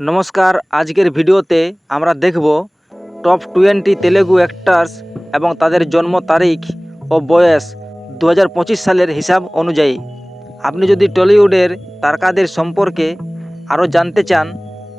নমস্কার, আজকের ভিডিওতে আমরা দেখব টপ টোয়েন্টি তেলেগু অ্যাক্টার্স এবং তাদের জন্ম তারিখ ও বয়স দু হাজার পঁচিশ সালের হিসাব অনুযায়ী। আপনি যদি টলিউডের তারকাদের সম্পর্কে আরও জানতে চান,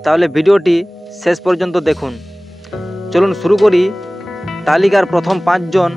তাহলে ভিডিওটি শেষ পর্যন্ত দেখুন। চলুন শুরু করি তালিকার প্রথম পাঁচজন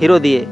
হিরো দিয়ে।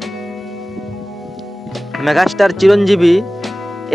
মেগাস্টার চিরঞ্জীবী,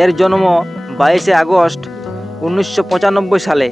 এর জন্ম বাইশে আগস্ট উনিশশো পঁচানব্বই সালে।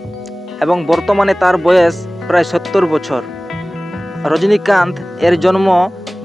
এবং বর্তমানে তার বয়স প্রায় সত্তর বছর। রজনীকান্ত এর জন্ম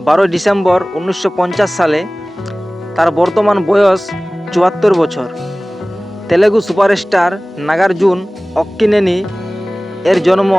বারোই ডিসেম্বর উনিশশো পঞ্চাশ সালে। তার বর্তমান বয়স চুয়াত্তর বছর। তেলেগু সুপারস্টার নাগার্জুন অক্কিনেনি এর জন্ম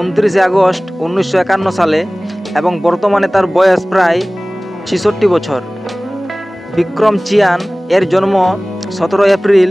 উনত্রিশে আগস্ট উনিশশো একান্ন সালে এবং বর্তমানে তার বয়স প্রায় ছেষট্টি বছর। বিক্রম চিয়ান এর জন্ম সতেরো এপ্রিল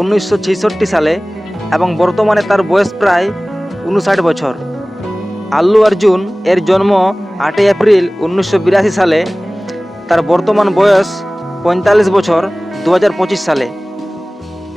উনিশশো ছেষট্টি সালে। এবং বর্তমানে তার বয়স প্রায় উনষাট বছর। আল্লু অর্জুন এর জন্ম আটই এপ্রিল উনিশশো বিরাশি সালে। তার বর্তমান বয়স পঁয়তাল্লিশ বছর দু হাজার পঁচিশ সালে।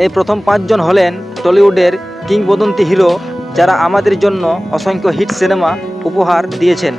এই প্রথম পাঁচজন হলেন টলিউডের কিংবদন্তি হিরো যারা আমাদের জন্য অসংখ্য হিট সিনেমা উপহার দিয়েছেন।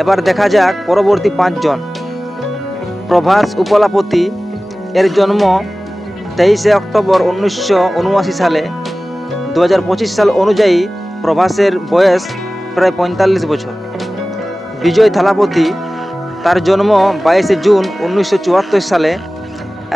এবার দেখা যাক পরবর্তী পাঁচজন। প্রভাস উপলাপতি এর জন্ম তেইশে অক্টোবর উনিশশো উনআশি সালে দু পঁচিশ সাল অনুযায়ী প্রভাসের বয়স প্রায় পঁয়তাল্লিশ বছর। বিজয় থালাপতি, তার জন্ম বাইশে জুন উনিশশো চুয়াত্তর সালে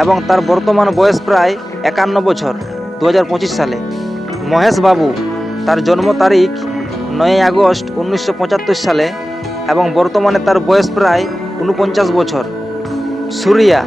এবং তার বর্তমান বয়স প্রায় একান্ন বছর দু হাজার পঁচিশ সালে। মহেশ বাবু, তার জন্ম তারিখ নয় আগস্ট উনিশশো পঁচাত্তর সালে এবং বর্তমানে তার বয়স প্রায় উনপঞ্চাশ বছর। সুরিয়া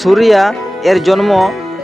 সুরিয়া এর জন্ম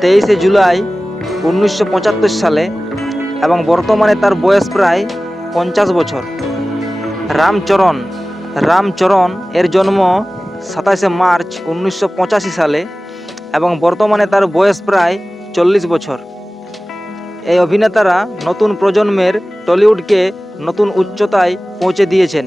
তেইশে জুলাই উনিশশো পঁচাত্তর সালে এবং বর্তমানে তার বয়স প্রায় পঞ্চাশ বছর। রামচরণ রামচরণ এর জন্ম সাতাশে মার্চ উনিশশো পঁচাশি সালে এবং বর্তমানে তার বয়স প্রায় চল্লিশ বছর। এই অভিনেতারা নতুন প্রজন্মের টলিউডকে নতুন উচ্চতায় পৌঁছে দিয়েছেন।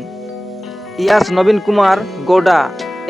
ইয়াস নবীন কুমার গৌডা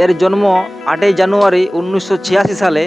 এর জন্ম আটই জানুয়ারি উনিশশো ছিয়াশি সালে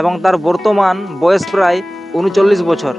এবং তার বর্তমান বয়স প্রায় উনচল্লিশ বছর।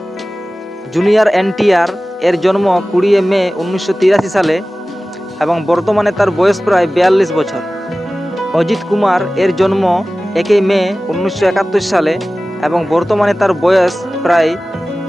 জুনিয়র এনটিআর এর জন্ম কুড়িয়ে মে উনিশশো তিরাশি সালে এবং বর্তমানে তার বয়স প্রায় বিয়াল্লিশ বছর। অজিত কুমার এর জন্ম একই মে উনিশশো একাত্তর সালে এবং বর্তমানে তার বয়স প্রায়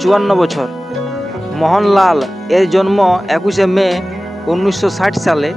চুয়ান্ন বছর। মোহনলাল এর জন্ম একুশে মে উনিশশো ষাট সালে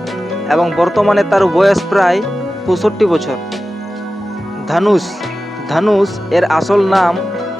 এবং বর্তমানে তার বয়স প্রায় পঁয়ষট্টি বছর। ধানুষ ধানুষ এর আসল নাম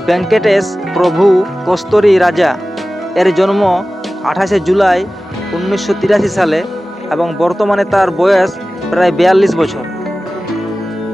ভেঙ্কটেশ প্রভু কস্তরী রাজা। এর জন্ম আঠাশে জুলাই উনিশশো তিরাশি সালে এবং বর্তমানে তার বয়স প্রায় বিয়াল্লিশ বছর।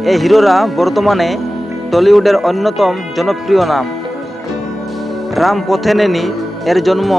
এই হিরোরা বর্তমানে টলিউডের অন্যতম জনপ্রিয় নাম। রাম পথেনেনি এর জন্ম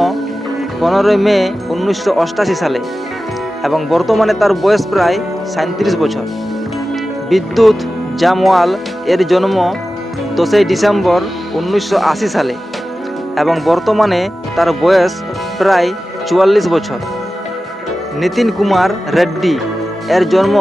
পনেরোই মে উনিশশো সালে এবং বর্তমানে তার বয়স প্রায় সাঁত্রিশ বছর। বিদ্যুৎ জামওয়াল এর জন্ম দশই ডিসেম্বর উনিশশো আশি সালে এবং বর্তমানে তার বয়স প্রায় চুয়াল্লিশ বছর। নিতিন কুমার রেড্ডি এর জন্ম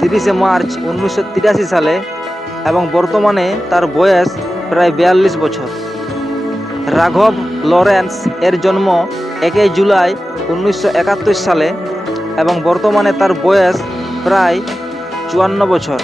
তিরিশে মার্চ উনিশশো তিরাশি সালে এবং বর্তমানে তার বয়স প্রায় বিয়াল্লিশ বছর। রাঘব লরেন্স এর জন্ম একই জুলাই উনিশশো একাত্তর সালে এবং বর্তমানে তার বয়স প্রায় চুয়ান্ন বছর।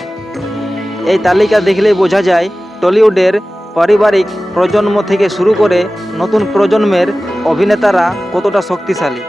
এই তালিকা দেখলেই বোঝা যায় টলিউডের পারিবারিক প্রজন্ম থেকে শুরু করে নতুন প্রজন্মের অভিনেতারা কতটা শক্তিশালী।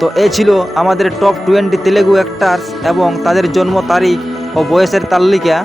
তো এ ছিল আমাদের টপ টোয়েন্টি তেলেগু অ্যাক্টার্স এবং তাদের জন্ম তারিখ ও বয়সের তালিকা।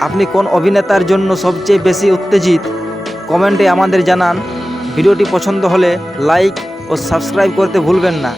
আপনি কোন অভিনেতার জন্য সবচেয়ে বেশি উত্তেজিত? কমেন্টে আমাদের জানান। ভিডিওটি পছন্দ হলে লাইক ও সাবস্ক্রাইব করতে ভুলবেন না।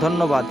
ধন্যবাদ।